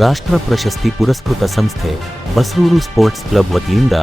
ರಾಷ್ಟ್ರ ಪ್ರಶಸ್ತಿ ಪುರಸ್ಕೃತ ಸಂಸ್ಥೆ ಬಸರೂರು ಸ್ಪೋರ್ಟ್ಸ್ ಕ್ಲಬ್ ವತಿಯಿಂದ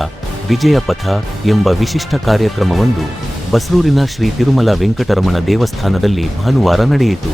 ವಿಜಯ ಪಥ ಎಂಬ ವಿಶಿಷ್ಟ ಕಾರ್ಯಕ್ರಮವೊಂದು ಬಸರೂರಿನ ಶ್ರೀ ತಿರುಮಲ ವೆಂಕಟರಮಣ ದೇವಸ್ಥಾನದಲ್ಲಿ ಭಾನುವಾರ ನಡೆಯಿತು.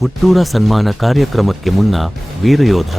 ಹುಟ್ಟೂರ ಸನ್ಮಾನ ಕಾರ್ಯಕ್ರಮಕ್ಕೆ ಮುನ್ನ ವೀರಯೋಧ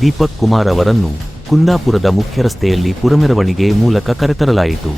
ದೀಪಕ್ ಕುಮಾರ್ ಅವರನ್ನು ಕುಂದಾಪುರದ ಮುಖ್ಯ ರಸ್ತೆಯಲ್ಲಿ ಪುರಮೆರವಣಿಗೆ ಮೂಲಕ ಕರೆತರಲಾಯಿತು.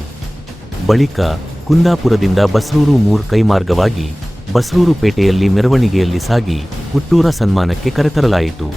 ಬಳಿಕ ಕುಂದಾಪುರದಿಂದ ಬಸರೂರು ಮೂರ್ ಕೈಮಾರ್ಗವಾಗಿ ಬಸರೂರು ಪೇಟೆಯಲ್ಲಿ ಮೆರವಣಿಗೆಯಲ್ಲಿ ಸಾಗಿ ಹುಟ್ಟೂರ ಸನ್ಮಾನಕ್ಕೆ ಕರೆತರಲಾಯಿತು.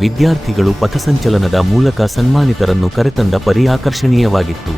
ವಿದ್ಯಾರ್ಥಿಗಳು ಪಥಸಂಚಲನದ ಮೂಲಕ ಸನ್ಮಾನಿತರನ್ನು ಕರೆತಂದ ಪರಿ ಆಕರ್ಷಣೀಯವಾಗಿತ್ತು.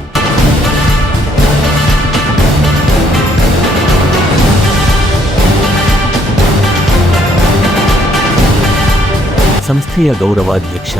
ಸಂಸ್ಥೆಯ ಗೌರವಾಧ್ಯಕ್ಷ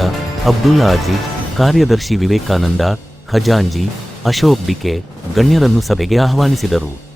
ಅಬ್ದುಲ್ಲಾ ಅಜೀಜ್, ಕಾರ್ಯದರ್ಶಿ ವಿವೇಕಾನಂದ, ಖಜಾಂಜಿ ಅಶೋಕ್ ಬಿಕೆ ಗಣ್ಯರನ್ನು ಸಭೆಗೆ ಆಹ್ವಾನಿಸಿದರು.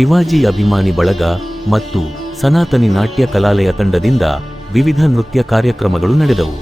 ಶಿವಾಜಿ ಅಭಿಮಾನಿ ಬಳಗ ಮತ್ತು ಸನಾತನಿ ನಾಟ್ಯ ಕಲಾಲಯ ತಂಡದಿಂದ ವಿವಿಧ ನೃತ್ಯ ಕಾರ್ಯಕ್ರಮಗಳು ನಡೆದವು.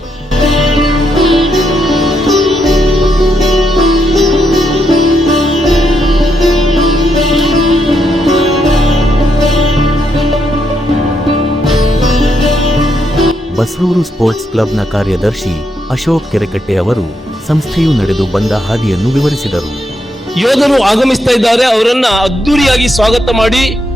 ಬಸ್ರೂರು ಸ್ಪೋರ್ಟ್ಸ್ ಕ್ಲಬ್ನ ಕಾರ್ಯದರ್ಶಿ ಅಶೋಕ್ ಕೆರೆಕಟ್ಟೆ ಅವರು ಸಂಸ್ಥೆಯು ನಡೆದು ಬಂದ ಹಾದಿಯನ್ನು ವಿವರಿಸಿದರು. ಯೋಧರು ಆಗಮಿಸ್ತಾ ಇದ್ದಾರೆ, ಅವರನ್ನ ಅದ್ದೂರಿಯಾಗಿ ಸ್ವಾಗತ ಮಾಡಿ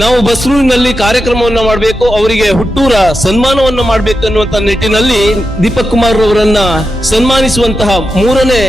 ನಾವು ಬಸ್ರೂರಿನಲ್ಲಿ ಕಾರ್ಯಕ್ರಮವನ್ನ ಮಾಡಬೇಕು, ಅವರಿಗೆ ಹುಟ್ಟೂರ ಸನ್ಮಾನವನ್ನ ಮಾಡಬೇಕು ಅನ್ನುವಂತ ನಿಟ್ಟಿನಲ್ಲಿ ದೀಪಕ್ ಕುಮಾರ್ ಅವರನ್ನ ಸನ್ಮಾನಿಸುವಂತಹ ಮೂರನೇ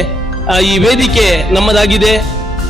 ಈ ವೇದಿಕೆ ನಮ್ಮದಾಗಿದೆ.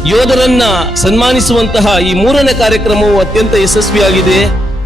ಯೋಧರನ್ನ ಸನ್ಮಾನಿಸುವಂತಹ ಈ ಮೂರನೇ ಕಾರ್ಯಕ್ರಮವು ಅತ್ಯಂತ ಯಶಸ್ವಿಯಾಗಿದೆ.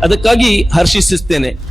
ಅದಕ್ಕಾಗಿ ಹರ್ಷಿಸುತ್ತೇನೆ.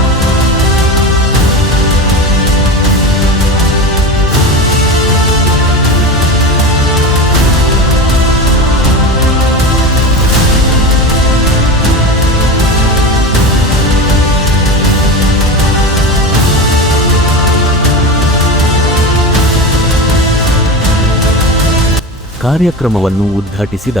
ಕಾರ್ಯಕ್ರಮವನ್ನು ಉದ್ಘಾಟಿಸಿದ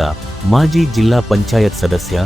ಮಾಜಿ ಜಿಲ್ಲಾ ಪಂಚಾಯತ್ ಸದಸ್ಯ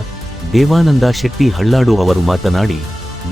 ದೇವಾನಂದ ಶೆಟ್ಟಿ ಹಳ್ಳಾಡು ಅವರು ಮಾತನಾಡಿ,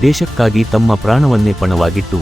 ದೇಶಕ್ಕಾಗಿ ತಮ್ಮ ಪ್ರಾಣವನ್ನೇ ಪಣವಾಗಿಟ್ಟು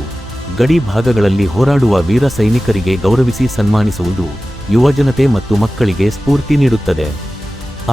ಗಡಿ ಭಾಗಗಳಲ್ಲಿ ಹೋರಾಡುವ ವೀರ ಸೈನಿಕರಿಗೆ ಗೌರವಿಸಿ ಸನ್ಮಾನಿಸುವುದು ಯುವಜನತೆ ಮತ್ತು ಮಕ್ಕಳಿಗೆ ಸ್ಫೂರ್ತಿ ನೀಡುತ್ತದೆ.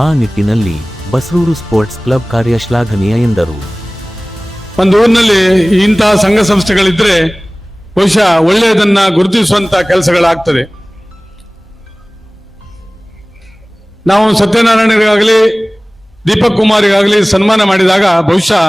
ಆ ನಿಟ್ಟಿನಲ್ಲಿ ಬಸರೂರು ಸ್ಪೋರ್ಟ್ಸ್ ಕ್ಲಬ್ ಕಾರ್ಯ ಶ್ಲಾಘನೀಯ ಎಂದರು. ಒಂದು ಊರಿನಲ್ಲಿ ಇಂತಹ ಸಂಘ ಸಂಸ್ಥೆಗಳಿದ್ರೆ ಬಹುಶಃ ಒಳ್ಳೆಯದನ್ನ ಗುರುತಿಸುವಂತ ಕೆಲಸಗಳಾಗ್ತದೆ. ನಾವು ಸತ್ಯನಾರಾಯಣರಿಗಾಗಲಿ, ದೀಪಕ್ ಕುಮಾರಿಗಾಗಲಿ ಸನ್ಮಾನ ಮಾಡಿದಾಗ ಬಹುಶಃ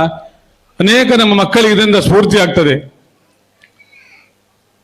ಅನೇಕ ನಮ್ಮ ಮಕ್ಕಳಿಗೆ ಇದರಿಂದ ಸ್ಫೂರ್ತಿ ಆಗ್ತದೆ.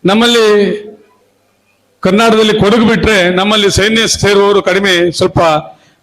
ನಮ್ಮಲ್ಲಿ ಕರ್ನಾಟಕದಲ್ಲಿ ಕೊಡಗು ಬಿಟ್ರೆ ನಮ್ಮಲ್ಲಿ ಸೈನ್ಯ ಸೇರುವವರು ಕಡಿಮೆ, ಸ್ವಲ್ಪ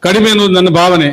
ಕಡಿಮೆ ಅನ್ನೋದು ನನ್ನ ಭಾವನೆ.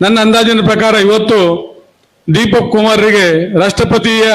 ನನ್ನ ಅಂದಾಜಿನ ಪ್ರಕಾರ ಇವತ್ತು ದೀಪಕ್ ಕುಮಾರ್ರಿಗೆ ರಾಷ್ಟ್ರಪತಿಯ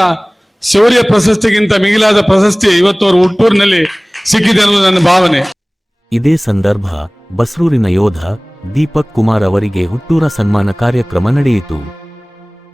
ಶೌರ್ಯ ಪ್ರಶಸ್ತಿಗಿಂತ ಮಿಗಿಲಾದ ಪ್ರಶಸ್ತಿ ಇವತ್ತು ಅವರು ಹುಟ್ಟೂರಿನಲ್ಲಿ ಸಿಕ್ಕಿದೆ ಅನ್ನೋದು ನನ್ನ ಭಾವನೆ. ಇದೇ ಸಂದರ್ಭ ಬಸ್ರೂರಿನ ಯೋಧ ದೀಪಕ್ ಕುಮಾರ್ ಅವರಿಗೆ ಹುಟ್ಟೂರ ಸನ್ಮಾನ ಕಾರ್ಯಕ್ರಮ ನಡೆಯಿತು.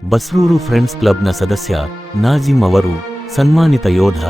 ಬಸ್ರೂರು ಫ್ರೆಂಡ್ಸ್ ಕ್ಲಬ್ನ ಸದಸ್ಯ ನಾಜಿಮ್ ಅವರು ಸನ್ಮಾನಿತ ಯೋಧ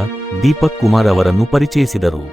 ದೀಪಕ್ ಕುಮಾರ್ ಅವರನ್ನು ಪರಿಚಯಿಸಿದರು.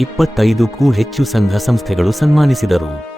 ಇಪ್ಪತ್ತೈದಕ್ಕೂ ಹೆಚ್ಚು ಸಂಘ ಸಂಸ್ಥೆಗಳು ಸನ್ಮಾನಿಸಿದರು.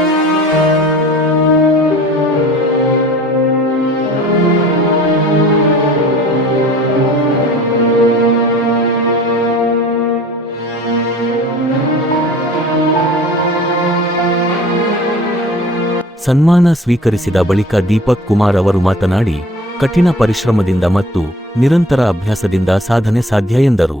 ಸನ್ಮಾನ ಸ್ವೀಕರಿಸಿದ ಬಳಿಕ ದೀಪಕ್ ಕುಮಾರ್ ಅವರು ಮಾತನಾಡಿ, ಕಠಿಣ ಪರಿಶ್ರಮದಿಂದ ಮತ್ತು ನಿರಂತರ ಅಭ್ಯಾಸದಿಂದ ಸಾಧನೆ ಸಾಧ್ಯ ಎಂದರು.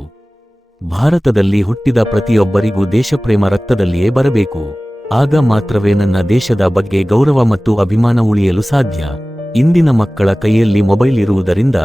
ಭಾರತದಲ್ಲಿ ಹುಟ್ಟಿದ ಪ್ರತಿಯೊಬ್ಬರಿಗೂ ದೇಶಪ್ರೇಮ ರಕ್ತದಲ್ಲಿಯೇ ಬರಬೇಕು. ಆಗ ಮಾತ್ರವೇ ನನ್ನ ದೇಶದ ಬಗ್ಗೆ ಗೌರವ ಮತ್ತು ಅಭಿಮಾನ ಉಳಿಯಲು ಸಾಧ್ಯ. ಇಂದಿನ ಮಕ್ಕಳ ಕೈಯಲ್ಲಿ ಮೊಬೈಲ್ ಇರುವುದರಿಂದ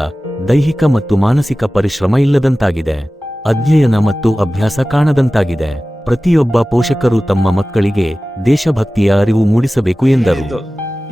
ದೈಹಿಕ ಮತ್ತು ಮಾನಸಿಕ ಪರಿಶ್ರಮ ಇಲ್ಲದಂತಾಗಿದೆ. ಅಧ್ಯಯನ ಮತ್ತು ಅಭ್ಯಾಸ ಕಾಣದಂತಾಗಿದೆ. ಪ್ರತಿಯೊಬ್ಬ ಪೋಷಕರು ತಮ್ಮ ಮಕ್ಕಳಿಗೆ ದೇಶಭಕ್ತಿಯ ಅರಿವು ಮೂಡಿಸಬೇಕು ಎಂದರು.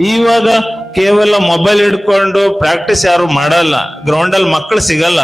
ಇವಾಗ ಕೇವಲ ಮೊಬೈಲ್ ಹಿಡ್ಕೊಂಡು ಪ್ರಾಕ್ಟೀಸ್ ಯಾರು ಮಾಡಲ್ಲ. ಗ್ರೌಂಡ್ ಅಲ್ಲಿ ಮಕ್ಕಳು ಸಿಗಲ್ಲ.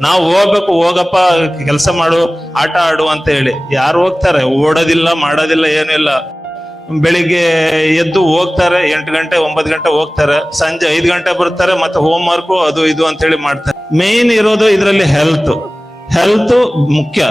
ನಾವು ಹೋಗ್ಬೇಕು, ಹೋಗಪ್ಪ, ಕೆಲಸ ಮಾಡು, ಆಟ ಆಡು ಅಂತ ಹೇಳಿ. ಯಾರು ಹೋಗ್ತಾರೆ? ಓಡೋದಿಲ್ಲ, ಮಾಡೋದಿಲ್ಲ ಏನಿಲ್ಲ ಬೆಳಿಗ್ಗೆ ಎದ್ದು ಹೋಗ್ತಾರೆ, ಎಂಟು ಗಂಟೆ, ಒಂಬತ್ತು ಗಂಟೆ ಹೋಗ್ತಾರೆ. ಸಂಜೆ ಐದು ಗಂಟೆ ಬರ್ತಾರೆ, ಮತ್ತೆ ಹೋಮ್ ವರ್ಕು ಅದು ಇದು ಅಂತ ಹೇಳಿ ಮಾಡ್ತಾರೆ. ಮೇನ್ ಇರೋದು ಇದರಲ್ಲಿ ಹೆಲ್ತ್ ಹೆಲ್ತ್ ಮುಖ್ಯ.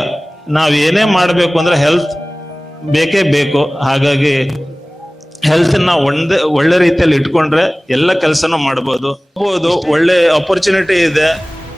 ನಾವ್ ಏನೇ ಮಾಡಬೇಕು ಅಂದ್ರೆ ಹೆಲ್ತ್ ಬೇಕೇ ಬೇಕು. ಹಾಗಾಗಿ ಹೆಲ್ತ್ನ ಒಂದೇ, ಒಳ್ಳೆ ರೀತಿಯಲ್ಲಿ ಇಟ್ಕೊಂಡ್ರೆ ಎಲ್ಲ ಕೆಲಸನೂ ಮಾಡ್ಬೋದು. ಹೋಗ್ಬೋದು, ಒಳ್ಳೆ ಅಪರ್ಚುನಿಟಿ ಇದೆ,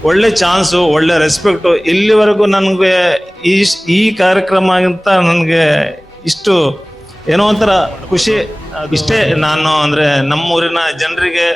ಒಳ್ಳೆ ಚಾನ್ಸು ಒಳ್ಳೆ ರೆಸ್ಪೆಕ್ಟು ಇಲ್ಲಿವರೆಗೂ ನನಗೆ ಈ ಈ ಕಾರ್ಯಕ್ರಮ ಅಂತ ನನಗೆ ಇಷ್ಟು ಏನೋ ಒಂಥರ ಖುಷಿ. ಇಷ್ಟೇ ನಾನು ಅಂದ್ರೆ ನಮ್ಮೂರಿನ ಜನರಿಗೆ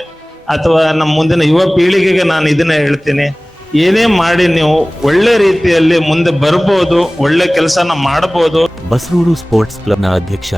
ಅಥವಾ ನಮ್ಮ ಮುಂದಿನ ಯುವ ಪೀಳಿಗೆಗೆ ನಾನು ಇದನ್ನೇ ಹೇಳ್ತೀನಿ. ಏನೇ ಮಾಡಿ ನೀವು ಒಳ್ಳೆ ರೀತಿಯಲ್ಲಿ ಮುಂದೆ ಬರ್ಬೋದು, ಒಳ್ಳೆ ಕೆಲಸನ ಮಾಡಬಹುದು ಬಸರೂರು ಸ್ಪೋರ್ಟ್ಸ್ ಕ್ಲಬ್ನ ಅಧ್ಯಕ್ಷ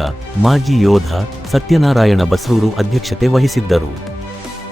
ಮಾಜಿ ಯೋಧ ಸತ್ಯನಾರಾಯಣ ಬಸರೂರು ಅಧ್ಯಕ್ಷತೆ ವಹಿಸಿದ್ದರು.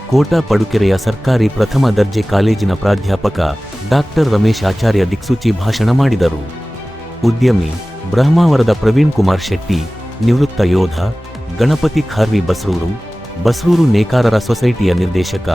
ಕೋಟಾ ಪಡುಕೆರೆಯ ಸರ್ಕಾರಿ ಪ್ರಥಮ ದರ್ಜೆ ಕಾಲೇಜಿನ ಪ್ರಾಧ್ಯಾಪಕ ಡಾಕ್ಟರ್ ರಮೇಶ್ ಆಚಾರ್ಯ ದಿಕ್ಸೂಚಿ ಭಾಷಣ ಮಾಡಿದರು. ಉದ್ಯಮಿ ಬ್ರಹ್ಮಾವರದ ಪ್ರವೀಣ್ ಕುಮಾರ್ ಶೆಟ್ಟಿ, ನಿವೃತ್ತ ಯೋಧ ಗಣಪತಿ ಖಾರ್ವಿ ಬಸ್ರೂರು, ಬಸರೂರು ನೇಕಾರರ ಸೊಸೈಟಿಯ ನಿರ್ದೇಶಕ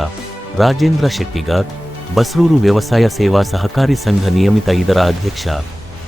ರಾಜೇಂದ್ರ ಶೆಟ್ಟಿಗಾರ್ ಬಸ್ರೂರು ವ್ಯವಸಾಯ ಸೇವಾ ಸಹಕಾರಿ ಸಂಘ ನಿಯಮಿತ ಇದರ ಅಧ್ಯಕ್ಷ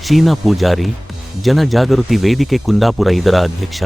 ಶೀನಾ ಪೂಜಾರಿ, ಜನ ಜಾಗೃತಿ ವೇದಿಕೆ ಕುಂದಾಪುರ ಇದರ ಅಧ್ಯಕ್ಷ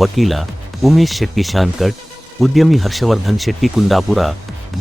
ವಕೀಲ ಉಮೇಶ್ ಶೆಟ್ಟಿ ಶಾನ್ಕಟ್, ಉದ್ಯಮಿ ಹರ್ಷವರ್ಧನ್ ಶೆಟ್ಟಿ ಕುಂದಾಪುರ,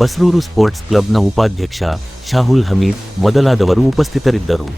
ಬಸರೂರು ಸ್ಪೋರ್ಟ್ಸ್ ಕ್ಲಬ್ನ ಉಪಾಧ್ಯಕ್ಷ ಶಾಹುಲ್ ಹಮೀದ್ ಮೊದಲಾದವರು ಉಪಸ್ಥಿತರಿದ್ದರು.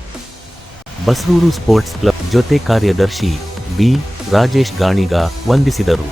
ಬಸರೂರು ಸ್ಪೋರ್ಟ್ಸ್ ಕ್ಲಬ್ ಜೊತೆ ಕಾರ್ಯದರ್ಶಿ ಬಿ ರಾಜೇಶ್ ಗಾಣಿಗ ವಂದಿಸಿದರು.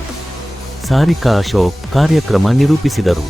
ಸಾರಿಕಾ ಅಶೋಕ್ ಕಾರ್ಯಕ್ರಮ ನಿರೂಪಿಸಿದರು.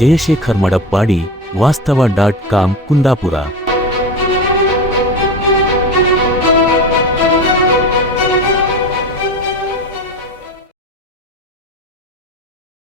ಜಯಶೇಖರ್ ಮಡಪ್ಪಾಡಿ ವಾಸ್ತವ ಡಾಟ್ ಕಾಮ್ ಕುಂದಾಪುರ.